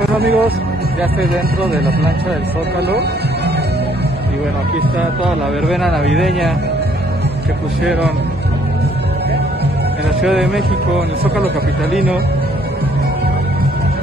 Bueno amigos, ya estoy dentro de la plancha del Zócalo y bueno, aquí está toda la verbena navideña que pusieron en la Ciudad de México, en el Zócalo Capitalino,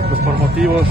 pues por motivos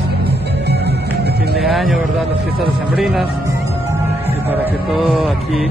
de fin de año, ¿verdad? Las fiestas decembrinas y para que todo aquí,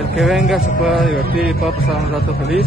el que venga se pueda divertir y pueda pasar un rato feliz.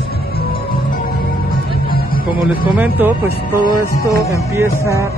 Como les comento, pues todo esto empieza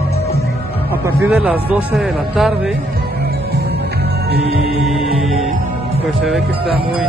a partir de las 12 de la tarde y pues se ve que está muy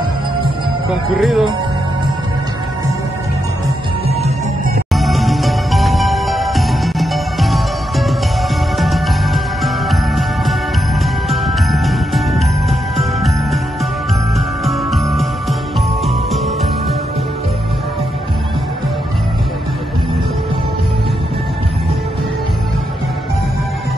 concurrido.